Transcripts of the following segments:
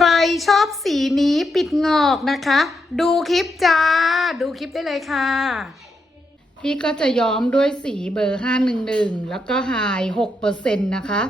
ใครชอบสีนี้ปิดงอกนะคะ ดูคลิปจ้า ดูคลิปได้เลยค่ะ พี่ก็จะย้อมด้วยสีเบอร์511แล้วก็ไฮ6%นะคะ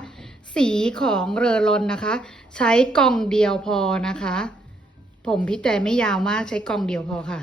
สีของเรอรอนนะคะ ใช้กล่องเดียวพอนะคะ ผมพี่แต่ไม่ยาวมากใช้กล่องเดียวพอค่ะ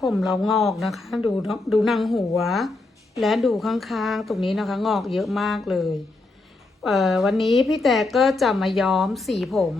ผมเรางอกนะคะ ดูดูนางหัว และดูข้างๆ ตรงนี้นะคะ งอกเยอะมากเลย วันนี้พี่แต่ก็จะมาย้อมสีผม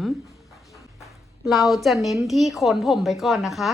เราจะเน้นที่โคนผมไปก่อนนะคะ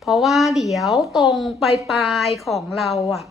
เพราะว่าเดี๋ยวตรงปลายปลายของเราอะ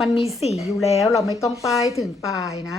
มันมีสีอยู่แล้วเราไม่ต้องป้ายถึงปลายนะ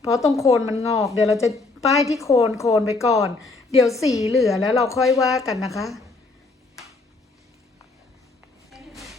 เพราะตรงโคนมันงอก เดี๋ยวเราจะป้ายที่โคนโคนไปก่อน เดี๋ยวสีเหลือแล้วเราค่อยว่ากันนะคะ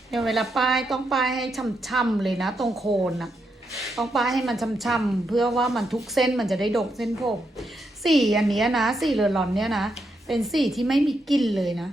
เดี๋ยวเวลาป้ายต้องป้ายให้ช่ำๆเลยนะ ตรงโคนนะ ต้องป้ายให้มันช่ำๆเพื่อว่ามันทุกเส้นมันจะได้ดกเส้นผมสีอันนี้นะสีเรอรอนเนี่ยนะเป็นสีที่ไม่มีกลิ่นเลยนะ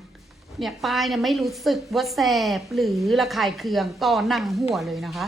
เนี่ยป้ายเนี่ยไม่รู้สึกว่าแสบหรือระคายเคืองต่อหนังหัวเลยนะคะ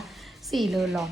สีเลอรอน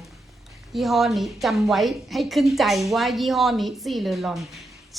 ยี่ห้อนี้จำไว้ให้ขึ้นใจว่ายี่ห้อนี้สีเลอรอน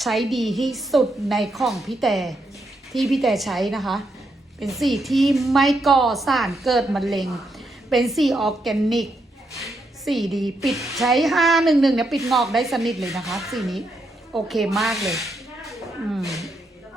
ใช้ดีที่สุดในของพี่แต่ที่พี่แต่ใช้นะคะ เป็นสีที่ไม่ก่อสารเกิดมะเร็ง เป็นสีออร์แกนิก สีดีปิดใช้ห้าหนึ่งหนึ่งเนี่ยปิดงอกได้สนิทเลยนะคะ สีนี้ โอเคมากเลย อืม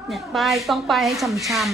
เนี่ยป้ายต้องป้ายให้ช่ำ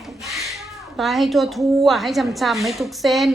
ๆป้ายให้ทั่วๆให้ช่ำๆให้ทุกเส้น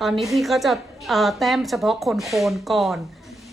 ตอนนี้พี่ก็จะเอ่อแต้มเฉพาะโคนโคนๆก่อน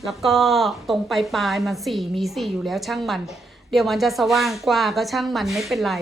แล้วก็ตรงปลายปลายมันสีมีสีอยู่แล้วช่างมัน เดี๋ยวมันจะสว่างกว่าก็ช่างมันไม่เป็นไร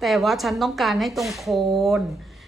แต่ว่าฉันต้องการให้ตรงโคน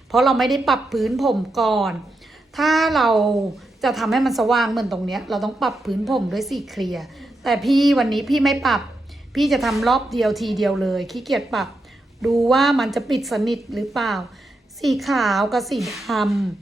เพราะเราไม่ได้ปรับพื้นผมก่อน ถ้าเราจะทำให้มันสว่างเหมือนตรงเนี้ย เราต้องปรับพื้นผมด้วยสีเคลียร์แต่พี่วันนี้พี่ไม่ปรับ พี่จะทำรอบเดียวทีเดียวเลยขี้เกียจปรับ ดูว่ามันจะปิดสนิทหรือเปล่า สีขาวกับสีด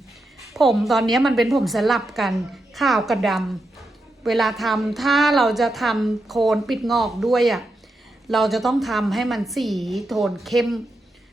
ำผมตอนนี้มันเป็นผมสลับกันขาวกับดำเวลาทำถ้าเราจะทำโคนปิดงอกด้วยอะ่ะเราจะต้องทำให้มันสีโทนเข้ม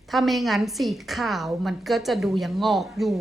ถ้าไม่งั้นสีขาวมันก็จะดูยังงอกอยู่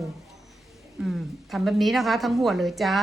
อืมทำแบบนี้นะคะ ทั้งหัวเลยจ้า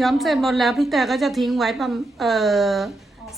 ย้อมเสร็จหมดแล้วพี่แต่ก็จะทิ้งไว้ประมาณเอ่อ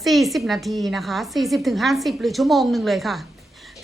สี่สิบนาทีนะคะสี่สิบถึงห้าสิบหรือชั่วโมงหนึ่งเลยค่ะ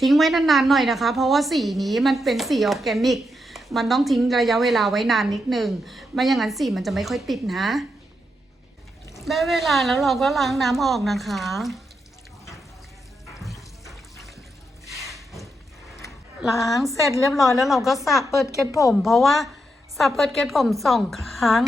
ทิ้งไว้นานๆหน่อยนะคะ เพราะว่าสีนี้มันเป็นสีออร์แกนิก มันต้องทิ้งระยะเวลาไว้นานนิดนึงไม่อย่างนั้นสีมันจะไม่ค่อยติดนะ ได้เวลาแล้วเราก็ล้างน้ำออกนะคะ ล้างเสร็จเรียบร้อยแล้วเราก็สระเปิดเกล็ดผม เพราะว่าสระเปิดเกล็ดผมสองครั้ง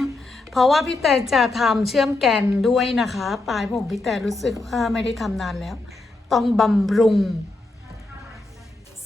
เพราะว่าพี่แต่จะทำเชื่อมแกนด้วยนะคะ ปลายผมพี่แต่รู้สึกว่าไม่ได้ทำนานแล้ว ต้องบำรุง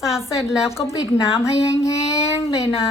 สระเสร็จแล้วก็ปิดน้ำให้แห้งๆเลยนะ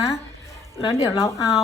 แล้วเดี๋ยวเราเอา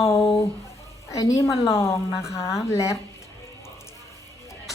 ไอ้นี่มาลองนะคะแลบ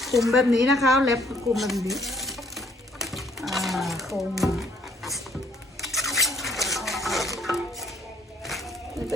คลุมแบบนี้นะคะแลบคลุมแบบนี้อ่าคลุ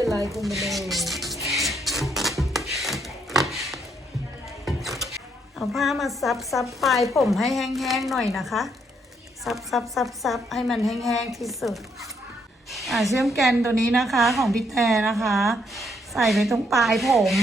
เป็นไรคุณไปเลยเอาผ้ามาซับซับปลายผมให้แห้งๆหน่อยนะคะ ซับซับซับซับให้มันแห้งๆที่สุด อ่าเชื่อมแกนตัวนี้นะคะของพี่แทนะคะ ใส่ไปตรงปลายผม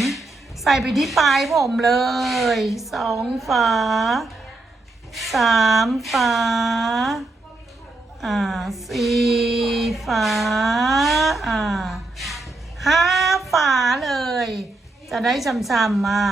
ใส่ไปที่ปลายผมเลยสองฝาสามฝาอ่าสี่ฝาอ่าห้าฝาเลย จะได้ชำๆมา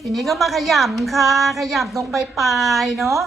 ทีนี้ก็มาขยำค่ะ ขยำตรงปลายๆเนาะ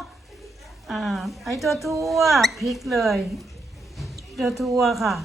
อ่าให้ตัวทั่วพลิกเลยตัวทั่วค่ะ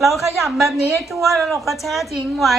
เราขยำแบบนี้ให้ทั่วแล้วเราก็แช่ทิ้งไว้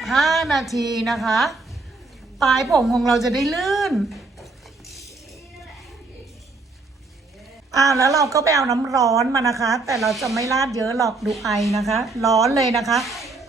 15 นาทีนะคะ ปลายผมของเราจะได้ลื่นอ่าแล้วเราก็ไปเอาน้ำร้อนมานะคะ แต่เราจะไม่ราดเยอะหรอกดูไอนะคะ ร้อนเลยนะคะ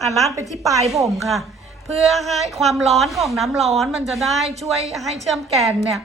อ่าราดไปที่ปลายผมค่ะ เพื่อให้ความร้อนของน้ำร้อนมันจะได้ช่วยให้เชื่อมแกนเนี่ย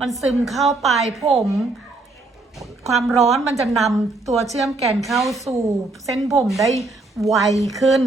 มันซึมเข้าไปผม ความร้อนมันจะนำตัวเชื่อมแกนเข้าสู่ เส้นผมได้ไวขึ้น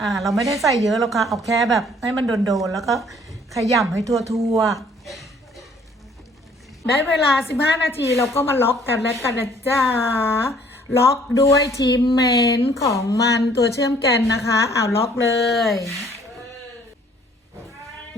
อ่า เราไม่ได้ใส่เยอะหรอกค่ะ เอาแค่แบบให้มันโดนๆแล้วก็ขยำให้ทั่วๆ ได้เวลา 15 นาทีเราก็มาล็อกกันแล้วกันนะจ๊ะล็อกด้วยทีมเมนของมันตัวเชื่อมแกนนะคะ เอาล็อกเลย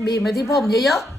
บีบมาที่ผมเยอะๆ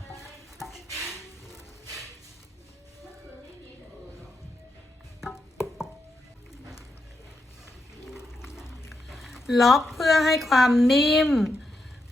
ล็อกเพื่อให้ความนิ่ม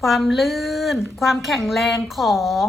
ความลื่น ความแข็งแรงของ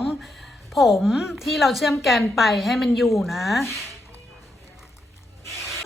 ผมที่เราเชื่อมแกนไปให้มันอยู่นะ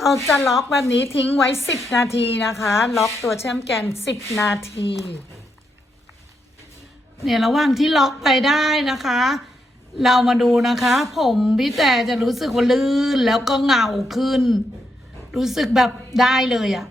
เราจะล็อกแบบนี้ทิ้งไว้ 10 นาทีนะคะ ล็อกตัวเชื่อมแกน 10 นาที เนี่ยระหว่างที่ล็อกไปได้นะคะ เรามาดูนะคะ ผมพี่แต่จะรู้สึกว่าลื่นแล้วก็เหงาขึ้น รู้สึกแบบได้เลยอะ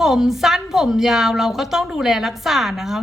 ผมสั้นผมยาวเราก็ต้องดูแลรักษานะคะ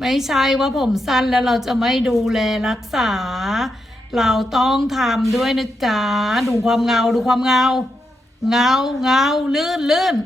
ไม่ใช่ว่าผมสั้นแล้วเราจะไม่ดูแลรักษา เราต้องทำด้วยนะจ๊ะดูความเงาดูความเงา เงาเงาลื่นลื่น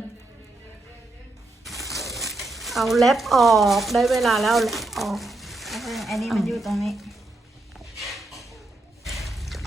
เอาเล็บออกได้เวลาแล้วเอา อันนี้มันอยู่ตรงนี้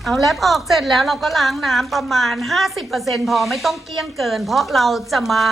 เอาเล็บออกเสร็จแล้วเราก็ล้างน้ำประมาณ 50%พอไม่ต้องเกลี้ยงเกิน เพราะเราจะมา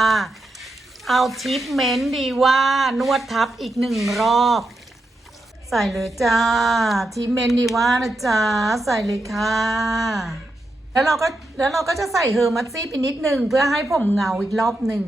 เอาทรีทเมนต์ดีว่านวดทับอีกหนึ่งรอบ ใส่เลยจ้าทรีทเมนต์ดีว่านะจ๊ะใส่เลยค่ะ แล้วเราก็แล้วเราก็จะใส่เฮอร์มัสซี่ไปนิดนึงเพื่อให้ผมเงาอีกรอบหนึ่ง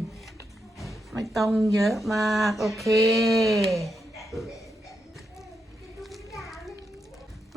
ไม่ต้องเยอะมาก โอเค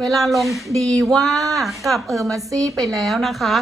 เวลาลงดีว่ากับเออร์มาซี่ไปแล้วนะคะ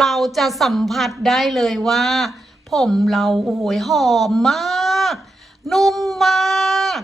เราจะสัมผัสได้เลยว่า ผมเราโอ้โหหอมมาก นุ่มมาก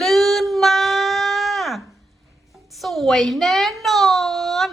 ลื่นมาก สวยแน่นอน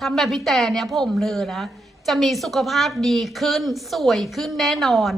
ทำแบบพี่แต่เนี่ยผมเลยนะ จะมีสุขภาพดีขึ้น สวยขึ้นแน่นอน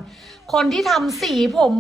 คนที่ทำสีผม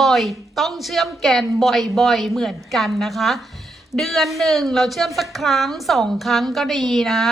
บ่อยๆ ต้องเชื่อมแกนบ่อยๆ เหมือนกันนะคะ เดือนหนึ่งเราเชื่อมสักครั้งสองครั้งก็ดีนะ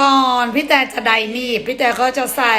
ก่อนพี่แต่จะไดหนีบพี่แต่ก็จะใส่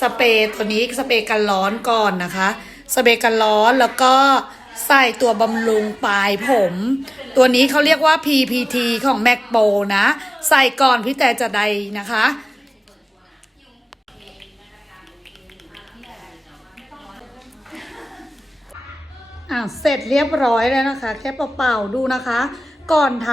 สเปรย์ตัวนี้สเปรย์กันร้อนก่อนนะคะ สเปรย์กันร้อนแล้วก็ใส่ตัวบำรุงปลายผม ตัวนี้เขาเรียกว่า PPT ของ Mac Pro นะ ใส่ก่อนพี่แต่จะไดนะคะ อะเสร็จเรียบร้อยแล้วนะคะ แค่เป่าๆดูนะคะ ก่อนท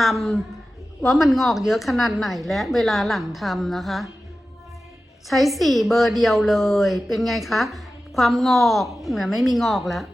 ำว่ามันงอกเยอะขนาดไหนและเวลาหลังทำนะคะ ใช้สีเบอร์เดียวเลย เป็นไงคะ ความงอกเนี่ยไม่มีงอกแล้ว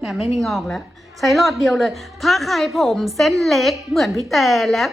เนี่ยไม่มีงอกแล้ว ใช้หลอดเดียวเลย ถ้าใครผมเส้นเล็กเหมือนพี่แต่และ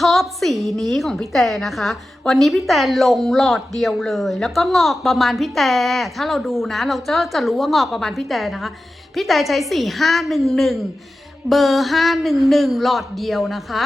ชอบสีนี้ของพี่แต่นะคะ วันนี้พี่แต่ลงหลอดเดียวเลย แล้วก็งอกประมาณพี่แต่ถ้าเราดูนะ เราจะจะรู้ว่างอกประมาณพี่แต่นะคะ พี่แต่ใช้สีห้าหนึ่งหนึ่งเบอร์ห้าหนึ่งหนึ่งหลอดเดียวนะคะ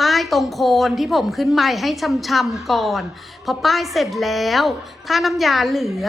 ป้ายตรงโคนที่ผมขึ้นใหม่ให้ช่ำๆก่อน พอป้ายเสร็จแล้ว ถ้าน้ำยาเหลือ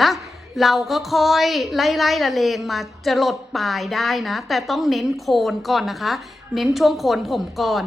เราก็ค่อยไล่ไล่ละเลงมาจะลดปลายได้นะ แต่ต้องเน้นโคนก่อนนะคะ เน้นช่วงโคนผมก่อน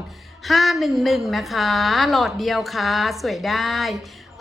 511 นะคะ หลอดเดียวค่ะ สวยได้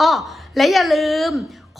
อ้อและอย่าลืม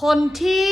คนที่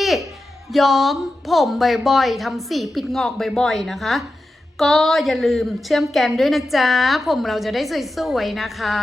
ย้อมผมบ่อยๆทำสีปิดงอกบ่อยๆนะคะ ก็อย่าลืมเชื่อมแกนด้วยนะจ๊ะ ผมเราจะได้สวยๆนะคะ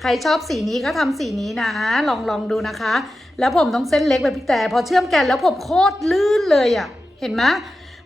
ใครชอบสีนี้ก็ทำสีนี้นะ ลองลองดูนะคะ แล้วผมต้องเส้นเล็กแบบพี่แต่พอเชื่อมแกนแล้วผมโคตรลื่นเลยอะ่ะ เห็นไหม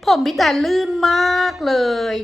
ผมพี่แต่ลื่นมากเลย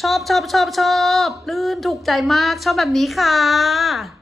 ชอบชอบชอบชอบ ลื่นถูกใจมากชอบแบบนี้ค่ะ